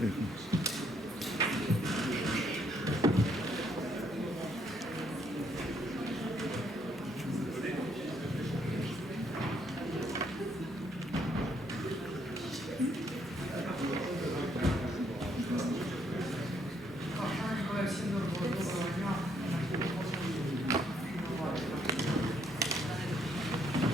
Deus.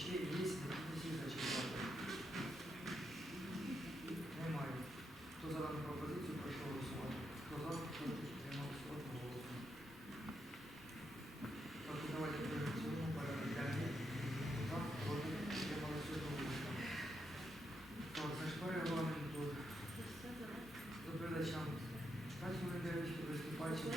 achieve his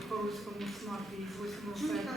в Калузькому ЦНАПі з 8 серпня.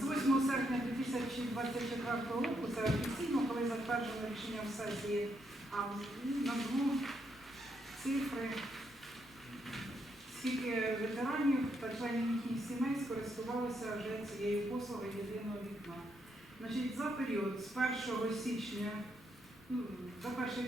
З 8 серпня 2024 року це офіційно, коли затверджено рішення в сесії, а назву цифри, скільки ветеранів та членів їхніх сімей скористувалися вже цією послугою єдиного вікна. Значить, За період з 1 січня, ну, за перше,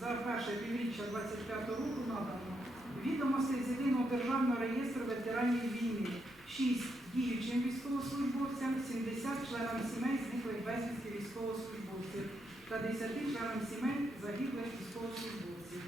за перше півріччя 25 року надано відомостей з єдиного державного реєстру ветеранів війни, 6 діючим військовослужбовцям, 70 членам сімей зниклих безвісті військовослужбовців та 10 членам сімей загиблих військовослужбовців,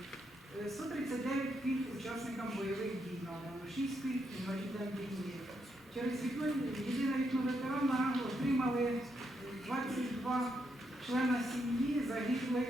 е, 139 пів учасникам бойових дій надано, 6 пільг інвалідам війни. Через вікно єдине вікно ветерана отримали 22 члена сім'ї загиблих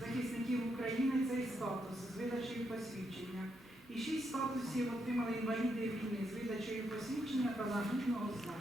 захисників України цей статус з видачею посвідчень конкурсів отримали інваліди війни з видачею посвідчення та нагідного знаку.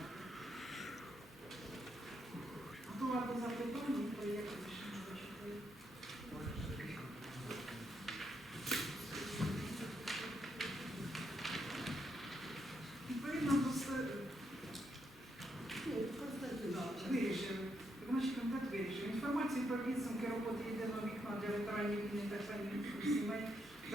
Готова до запитання?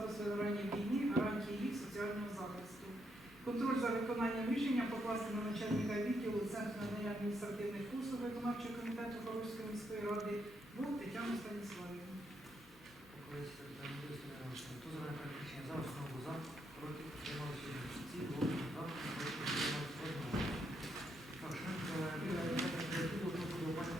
статусу ранньої війни, гарантії їх соціального захисту. Контроль за виконанням рішення покласти на начальника відділу Центру надання адміністративних послуг виконавчого комітету Хорольської міської ради Бог Тетяну Станіславівну.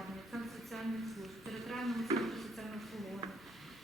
армії, Центру соціальних служб, територіальному центру соціального обслуговування,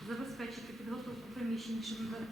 забезпечити підготовку приміщень,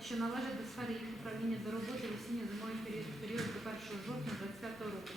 що належать до сфери їх управління до роботи в осінньо-зимовий період, період до 1 жовтня 2025 року,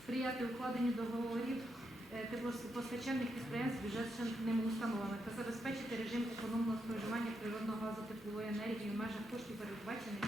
сприяти укладенню договорів е, теплопостачальних підприємств бюджетними установами та забезпечити режим економного споживання природного газу теплової енергії в межах коштів передбачених.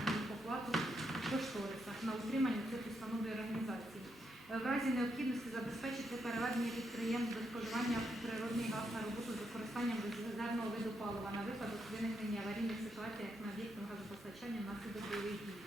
Разі необхідності забезпечити переведення підприємств до споживання природний газ на роботу з використанням резервного виду палива на випадок виникнення аварійних ситуацій, як на об'єктах газопостачання внаслідок бойових дій.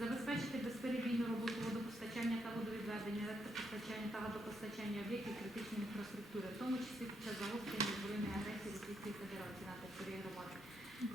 Забезпечити безперебійну роботу водопостачання та водовідведення, електропостачання та газопостачання об'єктів критичної інфраструктури, в тому числі під час загострення збройної агресії Російської Федерації на території громади.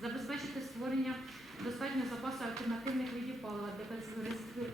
Забезпечити створення достатньо запасу альтернативних видів палива для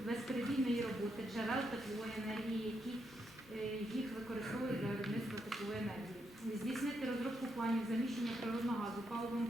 безперебійної роботи джерел теплової енергії, які е, їх використовують для виробництва теплової енергії. Здійснити розробку планів заміщення природного газу паливом,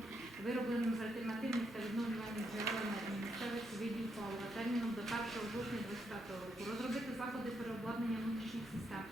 виробленим з альтернативних та відновлювальних джерел енергії місцевих видів палива терміном до 1 жовтня 2025 року. Розробити заходи переобладнання внутрішніх систем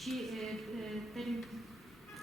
чи е, е,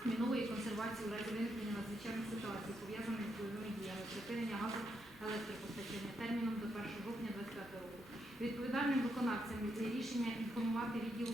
термінової консервації у разі виникнення надзвичайних ситуацій, пов'язаних з бойовими діями, припинення газу електропостачання терміном до 1 жовтня 2025 року. Відповідальним виконавцям є рішення інформувати відділ,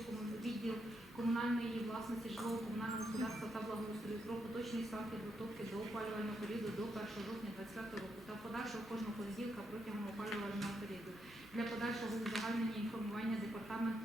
відділ комунальної власності житлово-комунального господарства та благоустрою про поточний стан підготовки до опалювального періоду до 1 жовтня 2025 року та подальшого кожного понеділка протягом опалювального періоду. Для подальшого узагальнення інформування департамент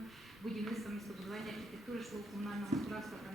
будівництва містобудування архітектури житлово-комунального господарства та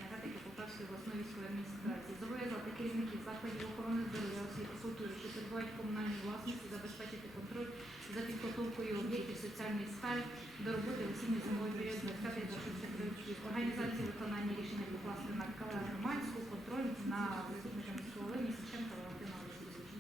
Полтавської обласної адміністрації. Зобов'язати керівників закладів охорони здоров'я освіти культури, що перебувають комунальні власності, забезпечити контроль за підготовкою об'єктів соціальної сфери до роботи в осінньо-зимовий період 25 років. Організації виконання рішення покласти на громадську контроль на заступника міського голови Місяченка Валентина Олексійовича.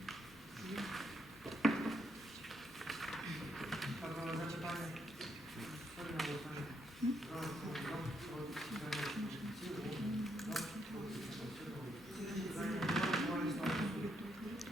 Так, е, запитання? Ставлю на голосування. За, проти, за, проти, утримались. В цілому, за, проти, утримались. Слідчі питання про актуальність статусу.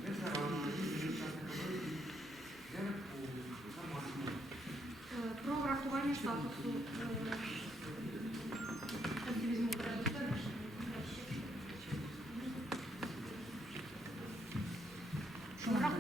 Ветерана, їздили учасника бойових дій. Деревку, Самарську. Е, Про врахування статусу. е, щас я візьму порядок денний, щоб не краще.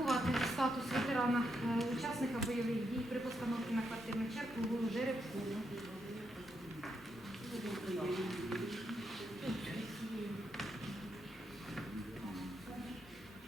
Врахувати статус ветерана, е, учасника бойових дій при постановці на квартирну чергу в Жеребку.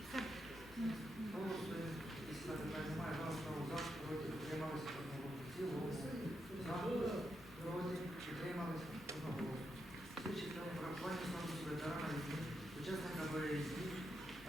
Все. Голосуємо. Якщо запитань немає, за основу, за, проти, утримались. Одноголосно. В цілому, за, проти, утримались. Одноголосно. Слідчі питання про актуальність статусу ветерана війни, учасника бойових дій,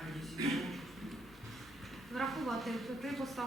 Анісімову. Врахувати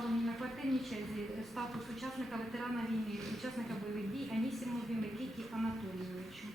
при на квартирній черзі статус учасника ветерана війни, учасника бойових дій Анісімові Микиті Анатолійовичу.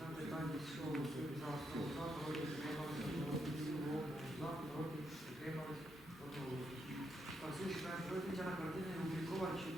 Запитання з голосуємо за основу, за, проти, утримались. Одноголосно. В цілому, за, проти, утримались. Одноголосно. Так, слідчі питання про відкриття на квартирі Рубріковичу.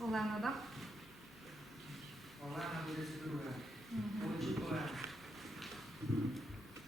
Олена, так? Олена буде друге. Угу. Получить Олена.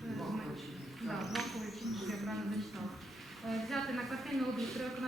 Два Ковальчук. Так, два Ковальчук, я правильно зачитала. Е, Взяти на квартирний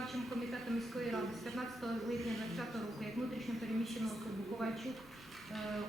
облік комітетом міської ради з 15 липня 2020 року як внутрішньо переміщену особу Ковальчук е,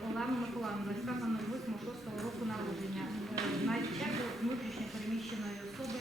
Олену Миколаївну, 25.08.6 року народження. Е, На чергу внутрішньо переміщеної особи,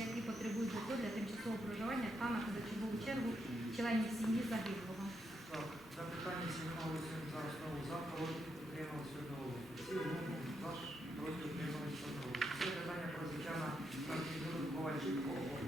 які потребують житло для тимчасового проживання та на позачергову чергу членів сім'ї загиблого. Так, запитання всі голосуємо за основу, за, проти, утримались. Одноголосно. В цілому, за, проти, утримались. Одноголосно. Це питання про взяття на квартиру Ковальчук. ООО.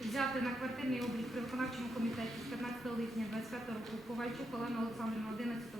Взяти на квартирний облік при виконавчому комітеті з 15 липня 25 року. Ковальчук Олена Олександрівна 11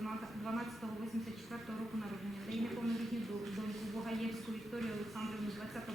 12 84 року народження. Та її неповнолітню до- доньку Бугаєвську Вікторію Олександрівну 20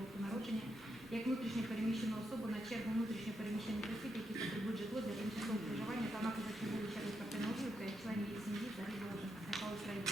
року народження. Як внутрішньо переміщену особу на чергу внутрішньо переміщених осіб, які потребують житло для тимчасового проживання та на позачергову чергу квартирного обліку як членів їх сім'ї загиблого захисника України.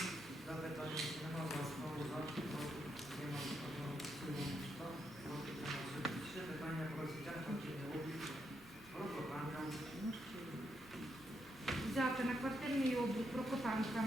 Запитання всі нема за основу, за, проти, утримались. Одноголосно. В цілому, за, проти, утримались. Ще питання про взяття на квартирний облік. Про Проканка. Взяти на квартирний облік Прокопенка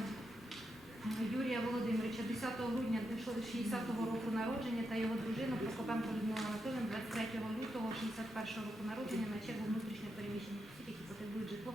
Юрія Володимировича 10 грудня 60-го року народження та його дружину Прокопенко Людмила Анатоліївна 23 лютого 61 року народження на чергу внутрішньо переміщених осіб, які потребують житло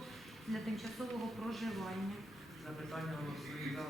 для тимчасового проживання. Запитання голосуємо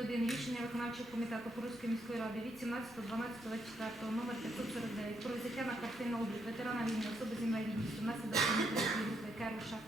1 рішення виконавчого комітету Курської міської ради від 17.12.24 номер 549 про взяття на картинний облік ветерана війни особи з інвалідністю наслідок групи Керуша е,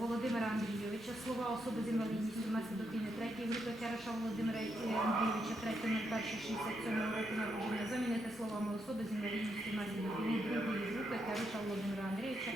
Володимира Андрійовича, слова особи з інвалідністю наслідок війни третьої групи Керуша Володимира е, Андрійовича 3.01.67 року народження замінити словами особи з інвалідністю наслідок війни другої групи Керуша Володимира Андрійовича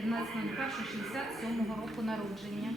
13.01.67 року народження.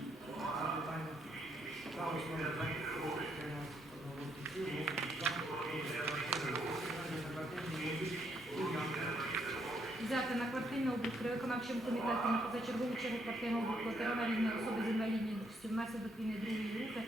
Взяти на квартирний облік при виконавчому комітеті на позачергову чергу квартирного облік ветерана особи з інвалідністю внаслідок війни другої групи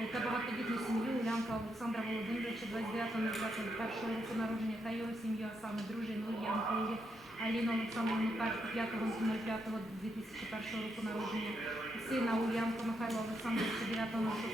е, та багатодітну сім'ю Улянка Олександра Володимировича, 29.01 року народження та його сім'ю, а саме дружину Янка Аліну Олександрівну 5.05.2001 року народження сина Ульянка Михайла Олександровича 9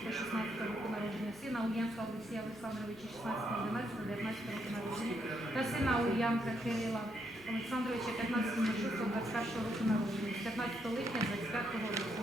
6 16 року народження, сина Ульянка Олексія Олександровича 16 11 19 року народження та сина Ульянка Кирила Олександровича 15 6 21 року народження, 15 липня 25 року.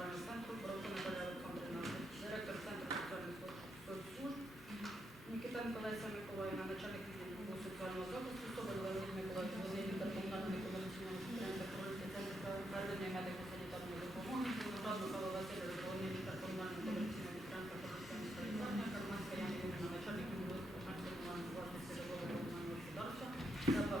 Number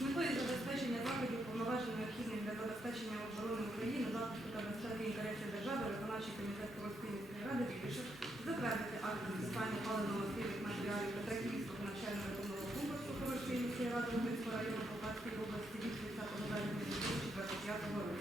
Метою забезпечення заходів повноважень необхідних для забезпечення оборони України, захисту та безпеки інтересів держави, виконавчий комітет Київської міської ради вирішив затвердити акт списання паливно-мастильних матеріалів Петраківського навчально-ремонтного комплексу Київської міської ради Лубенського району Полтавської області від 30 березня 2025 року.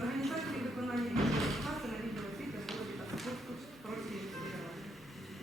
Організації виконання рішення скласти на відділ освіти, молоді та спорту Київської міської ради.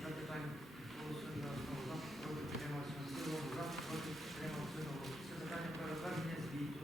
Запитання. Голосуємо за основу за проти підтримується в цілому. За проти підтримується одноголосно. Це питання про розвернення звіту.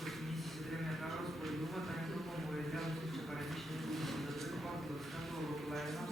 Ось місяці отримання та розподілу та допомоги для внутрішньо переміщених осіб за перебував 25 року Левіна.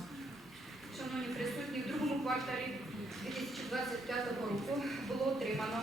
Шановні присутні, в другому кварталі 2025 року було отримано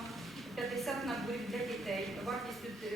50 наборів для дітей вартістю е,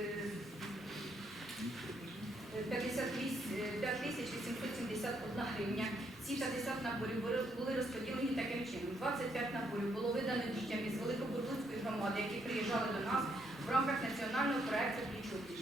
58 5871 гривня. Ці 50 наборів були- розподілені таким чином. 25 наборів було видано дітям із Великобурлуцької громади, які приїжджали до нас в рамках національного проекту «Пліч-о-пліч».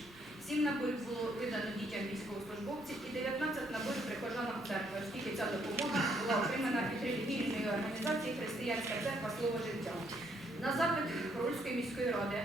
7 наборів було видано дітям військовослужбовців і 19 наборів прихожанам церкви, оскільки ця допомога була отримана від релігійної організації Християнська церква Слово життя. На запит Хорольської міської ради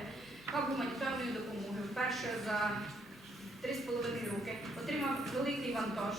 хаб гуманітарної допомоги вперше за 3,5 роки отримав великий вантаж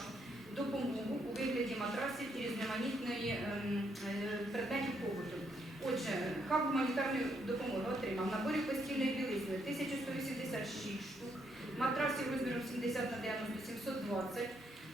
допомогу у вигляді матрасів і різноманітної ем, е, предметів побуту. Отже, хаб гуманітарної допомоги отримав наборів постільної білизни 1186 780 на 90 720,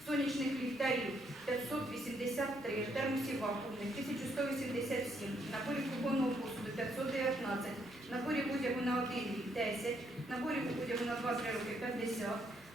сонячних ліхтарів 583, термосів вакуумних 1187, наборів кухонного посуду 519, наборів одягу на 1 рік 10, наборів одягу на 2-3 роки 50,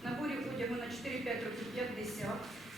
наборів одягу на 4-5 років 50,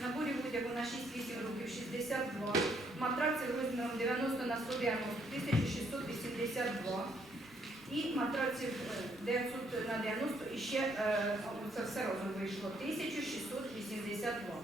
наборів одягу на 6-8 років 62, матраців розміром 90 на 190 1682 і матраців е, 900 на 90 і ще е, це все разом вийшло 1682.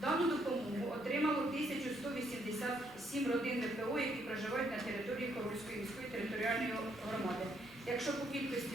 Дану допомогу отримало 1187 родин ВПО, які проживають на території Хорольської міської територіальної громади. Якщо по кількості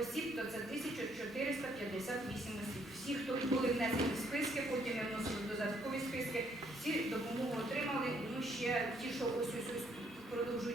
осіб, то це 1458 осіб. Всі, хто були внесені в списки, потім я вносили додаткові списки, всі допомогу отримали. Ну ще ті, що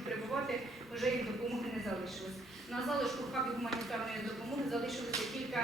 продовжують перебувати, вже їм допомоги не залишилось. На залишку в гуманітарної допомоги залишилося кілька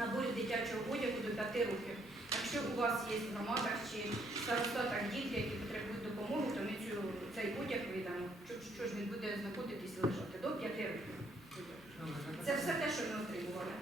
наборів дитячого одягу до 5 років. Якщо у вас є в громадах чи старостатах діти, які потребують допомоги, то ми цю, цей одяг видамо. Що, що ж він буде знаходитись і лежати? До 5 років. Це все те, що ми отримували.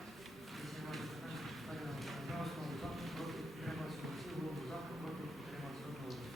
За основу за проти підтримується в цілому. За проти підтримується одноголосно.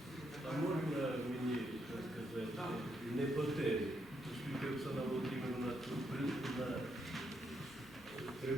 А можна мені так сказати, не по темі, оскільки Оксана Володимирівна тут при- на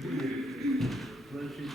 трибуні, значить,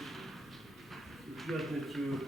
у п'ятницю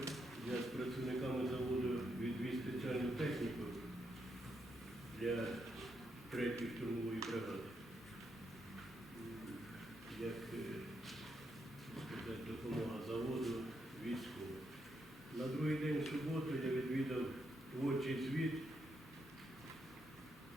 я з працівниками заводу відвіз спеціальну техніку для третьої штурмової бригади. Як е, сказати, допомога заводу військовим. На другий день в суботу я відвідав творчий звіт.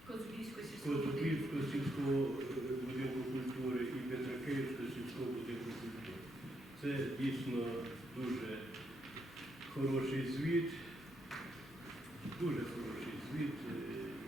Козубівського сільського е, будинку культури і Будинку культури. Це дійсно дуже хороший звіт, дуже хороший звіт, е,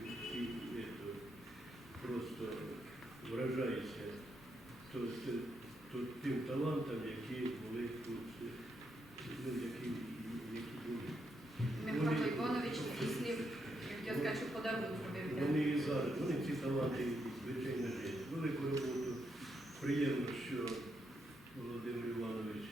який е, то просто вражаєшся то, то- то тим талантам, які були тут, ну, які, які були. Михайло Іванович здійснив, як я скажу, подарунок зробив. Вони і зараз, вони ці таланти, звичайно, є. Велику роботу. Приємно, що Володимир Іванович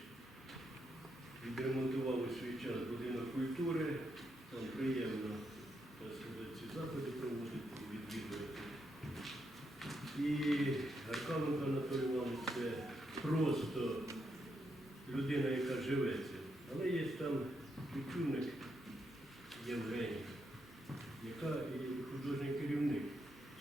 відремонтував у свій час будинок культури. Там приємно, так сказати, ці заходи проводити, відвідувати. І Аркаленко Анатолій Іванович це просто людина, яка живе цим. Але є там Кючуник Євгеній яка і художній керівник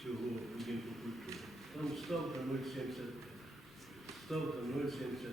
цього будинку культури. Там ставка 0,75. Ставка 0,75.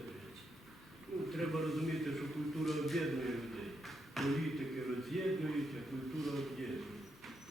Ну, треба розуміти, що культура об'єднує людей. Політики роз'єднують, а культура об'єднує.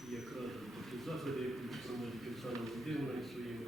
І якраз такі заходи, які проводить Оксана Володимирівна і своїми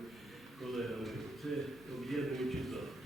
колегами, це об'єднуючі заходи.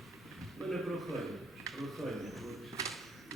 У мене прохання, прохання от,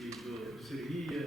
і до Сергія,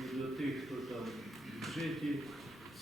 і до тих, хто там в бюджеті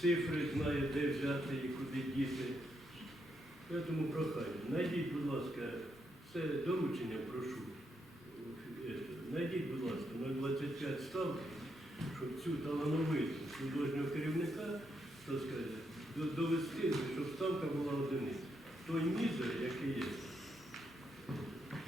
цифри знає, де взяти і куди діти. Тому прохання. Найдіть, будь ласка, це доручення прошу. Е, Найдіть, будь ласка, 0,25 ставки, щоб цю талановиту художнього керівника, так сказати, довести, щоб ставка була одиниця. Той мізер, який є.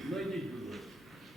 Найдіть, будь ласка.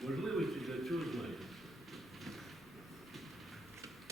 Можливості для цього знайдете.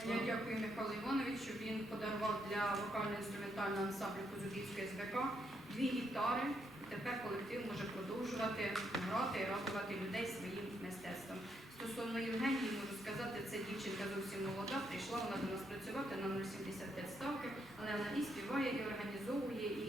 Я дякую Михайлу Івановичу. Він подарував для Козубівської дві гітари. Тепер колектив може продовжувати грати і радувати людей своїм мистецтвом. Стосовно Євгенії, можу сказати, це дівчинка зовсім молода. Прийшла вона до нас працювати на 0,75 ставки, але вона і співає, і організовує, і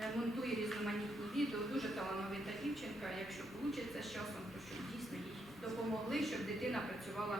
е, монтує різноманітні відео. Дуже талановита дівчинка. Якщо вийде з часом, то щоб дійсно їй допомогли, щоб дитина працювала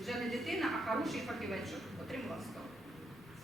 вже не дитина, а хороший фахівець, щоб отримала ставку.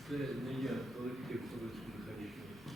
Це не я.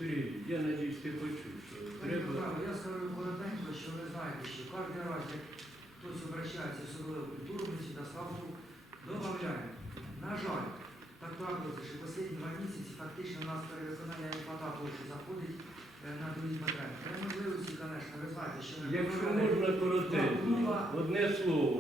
Сергій, я надіюсь, ти почув, що треба. Я скажу коротенько, що ви знаєте, що кожен раз, як хтось обращається в особливу культуру, ми сюди ставку додаємо. На жаль, так трапилося, що останні два місяці фактично у нас перевиконання не хватає того, що заходить на другі потреби. При можливості, звісно, ви знаєте, що ми Якщо можна коротенько, одне слово.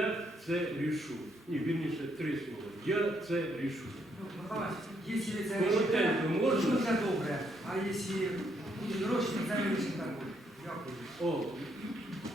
Я це рішу. Ні, вірніше, три слова. Я це рішу. Ну, Михайло, якщо ви це Коротенько то це добре. А якщо буде гроші, то це не рішення також. Дякую. О,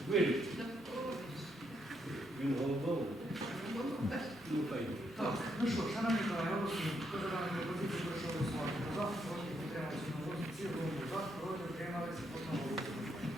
виріш. Він голова. Ну, хай. Так, ну що, шановні колеги, голосуємо. Хто за дану пропозицію прошу голосувати? За, проти, підтрималися одноголосно. Всі голосують за, проти, підтрималися одноголосно.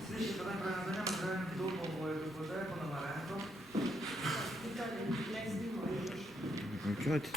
Слідчі питання про надання матеріальної допомоги викладає Пономаренко. Питання не знімаю. Виключати.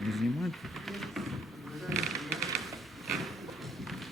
Не знімати.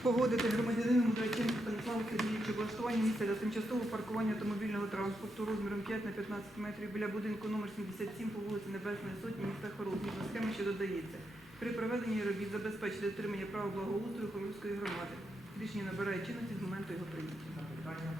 Погодити громадянину Мудраченку Станіславу Сергійовичу облаштування місця для тимчасового паркування автомобільного транспорту розміром 5 на 15 метрів біля будинку номер 77 по вулиці Небесної Сотні міста Хородні. До схеми, що додається. При проведенні робіт забезпечити дотримання права благоустрою Хомівської громади. Рішення набирає чинності з моменту його прийняття. Запитання.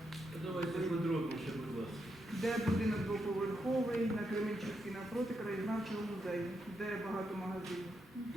Давайте подробніше, будь ласка. Де будинок двоповерховий на Кременчуцькій навпроти краєзнавчого музею, де багато магазинів.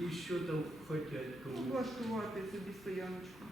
І що там хочуть кому? Облаштувати собі стояночку.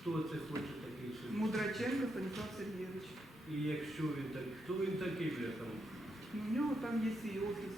Хто це хоче такий собі? Мудраченко Станіслав Сергійович. І якщо він так, хто він такий бляха? Ну, в нього там є свій офіс.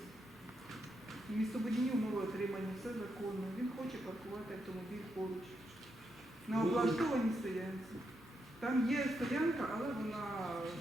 Містобудівні умови отримання, все законно. Він хоче паркувати автомобіль поруч. На Ну, облаштованій стоянці. Там є стоянка, але вона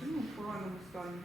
ну, в поганому стані.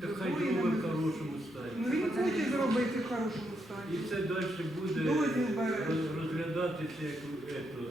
Та хай Дозвоєними зробить в зі- хорошому Ну стані. він хоче зробити в хорошому І стані. це далі буде Дозвіл бере. роз- розглядатися як ето,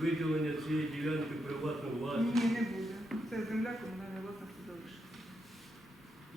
виділення цієї ділянки приватного власності. Ні, не буде. Це земля комунальної власності залишиться.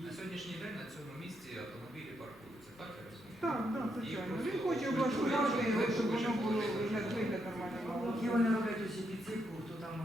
На сьогоднішній день на цьому місці автомобілі паркуються, так я розумію? Так, так, звичайно. Він хоче облаштувати його, щоб воно було вигляд, вигляд нормальний мало. Які вони роблять усі підсипку,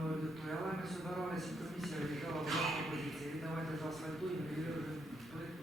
ми збиралися, комісія вирішала була пропозиція. І давайте заасфальтуємо, і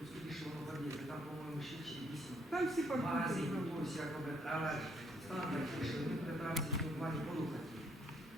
скільки воно під'їзде, там, по-моєму, 6 чи 8 Там всі паркуються. але стан такий, що ми питаємося в цьому плані порухати.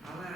Але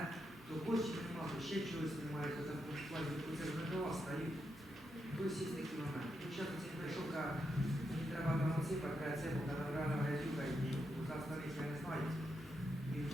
то коштів нема, то ще чогось немає, то там в плані, то вас стають. Ось є такі моменти. Ну, зараз цей прийшов, мені треба там оципати, треба це, бо там реально грязюка, і зараз на них я не знаю. Він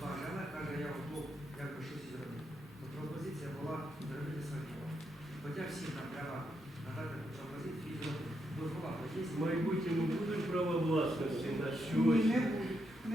каже, що Ні, не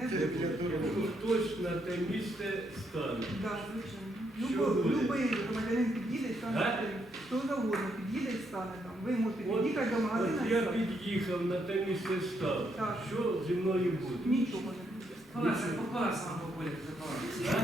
на те місце стане. Да, звичайно. Що буде? Любий громадянин під'їде і стане. А? Хто завгодно під'їде і стане там. Ви можете От, під'їхати до магазину і я стати. під'їхав на те місце став. Так. Що зі мною буде? Нічого не буде. Колеса, по колесам походять за колеса.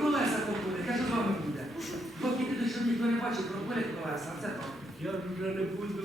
Колеса походять, каже, з вами буде. Поки ти що ніхто не бачить, проходять колеса, а це так. Я вже не буду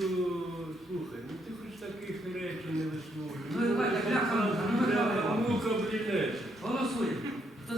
слухай, ну ти хоч таких речей не висловлюй. Ну, Іване, бляха, ну, ви правильно. мука блінець. Голосуємо. Хто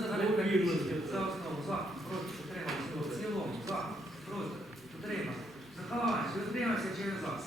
за даний проект вірно. рішення? За основу, за, проти, утримався. В цілому, за, проти, утримався. Заховався, ви утримався через вас.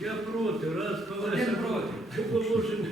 Я проти, раз колеса. Один проти. Положено.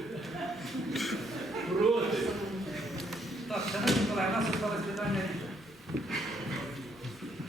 Проти. Так, шановні колеги, у нас осталось питання рішення.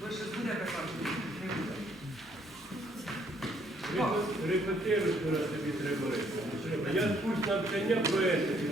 Ви щось буде писати? Не буде. Репе- тобі треба. Я курс навчання по етиці,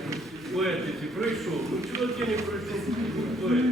по етиці пройшов. Ну чого ти не пройшов курс по?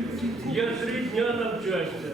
Я три дня навчався.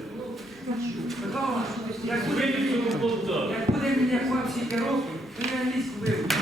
Як буде мені, Полтаву. як буде мені як всі роки, то я англійську вивчу.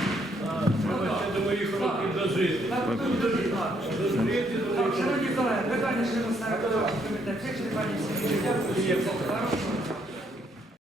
А, треба ще до моїх років дожити. Так, тут дуже так. Дожити до Так, моїх шановні років. колеги, питання ще не ставить комітет. Всіх питань всіх. Дякую.